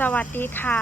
สวัสดีค่ะ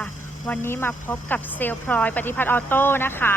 วันนี้มาพบกับเซลลพลอยปฏิพัฒน์ออโต้นะคะ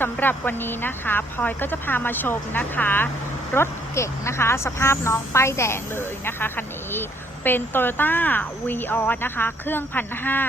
สำหรับวันนี้นะคะพลอยก็จะพามาชมนะคะ รถเก่งนะคะ สภาพน้องป้ายแดงเลยนะคะคันนี้เป็น Toyota v ีออนะคะ เครื่องพันห้า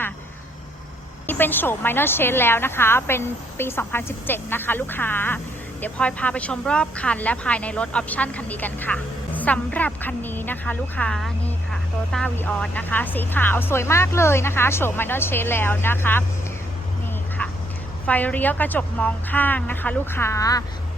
นี่เป็นโฉม minor change แล้วนะคะ เป็นปี 2017 นะคะ ลูกค้า เดี๋ยวพลอยพาไปชมรอบคันและภายในรถออปชั่นคันนี้กันค่ะ สำหรับคันนี้นะคะลูกค้านี่ค่ะ Toyota v ีออนะคะ สีขาวสวยมากเลยนะคะโฉม minor change แล้วนะคะนี่ค่ะ ไฟเลี้ยวกระจกมองข้างนะคะ ลูกค้า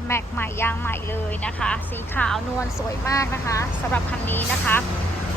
แม็กใหม่ยางใหม่เลยนะคะ สีขาวนวลสวยมากนะคะสำหรับคันนี้นะคะ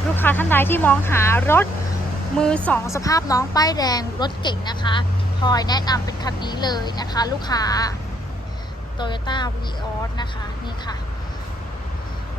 ลูกค้าท่านใดที่มองหารถมือสองสภาพน้องป้ายแดงรถเก่งนะคะพลอยแนะนำเป็นคันนี้เลยนะคะ ลูกค้า Toyota v ีออ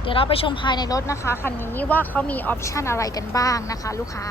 ดี๋ยวเราไปชมภายในรถนะคะ คันนี้ว่าเขามีออปชันอะไรกันบ้างนะคะ ลูกค้า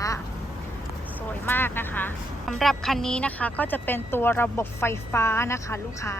สวยมากนะคะสำหรับคันนี้นะคะก็จะเป็นตัวระบบไฟฟ้านะคะ ลูกค้า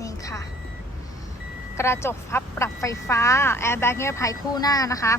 นี่ค่ะ กระจกพับปรับไฟฟ้าแอร์แบ็กเงียบภัยคู่หน้านะคะ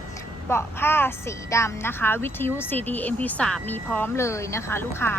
เบาะผ้าสีดำนะคะ วิทยุ CD MP3 มีพร้อมเลยนะคะ ลูกค้า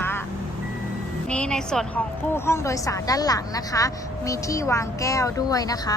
นี่ในส่วนของผู้ห้องโดยสารด้านหลังนะคะ มีที่วางแก้วด้วยนะคะ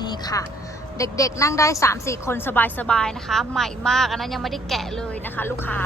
นี่ค่ะ เด็กๆนั่งได้ 3-4 คนสบายๆนะคะ ใหม่มากอันนั้นยังไม่ได้แกะเลยนะคะ ลูกค้า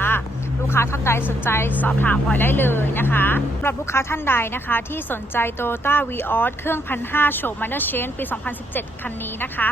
ลูกค้าท่านใดสนใจสอบถามพลอยได้เลยนะคะสำหรับลูกค้าท่านใดนะคะ ที่สนใจ Toyota v ีออเครื่องพันห้าโฉม Minor Change ปี 2017 คันนี้นะคะ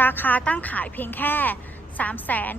ราคาตั้งขายเพียงแค่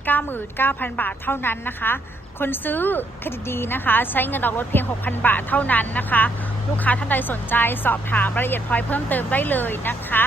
399,000 บาทเท่านั้นนะคะ คนซื้อเครดิตดีนะคะ ใช้เงินออกรถเพียง 6,000 บาทเท่านั้นนะคะ ลูกค้าท่านใดสนใจสอบถามรายละเอียดพลอยเพิ่มเติมได้เลยนะคะ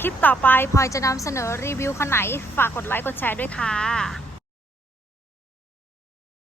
คลิปต่อไปพลอยจะนำเสนอรีวิวคันไหน ฝากกดไลค์กดแชร์ด้วยค่ะ